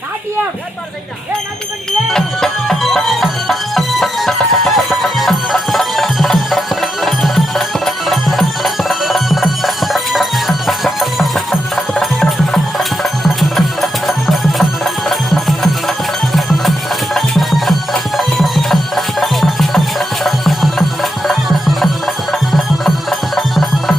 நாட்டியம் ஏற்பாடு செய்தார்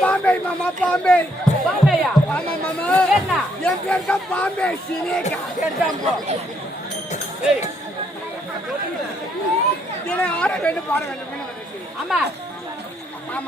பாம்பே மாமா பாம்பே பாம்பேயா ஆமா மாமா என்ன என் பேர் தான் பாம்பே சினேகா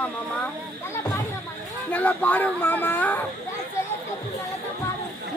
மாமா நல்லா பாரு மாமா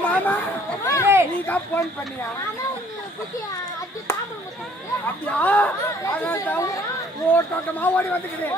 மாமா? நீ தான் போன் பண்ணியா? அப்படியா? ஓட்டோட்டமா ஓடி வந்துக்குது.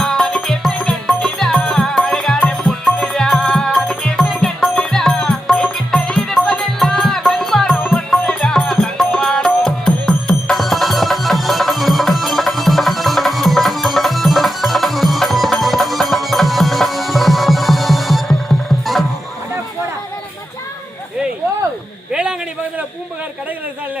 வேளாங்கண்ணி பூம்புகார் கடைகள் இருக்கான்ல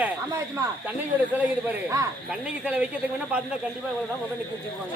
கண்ணகியோட சிலை இது பாரு. கண்ணகி சிலை வைக்கிறதுக்கு முன்னா பாத்தீங்கன்னா கண்டிப்பா இவ்வளவுதான் முதல்ல நிக்க வச்சிருப்பாங்க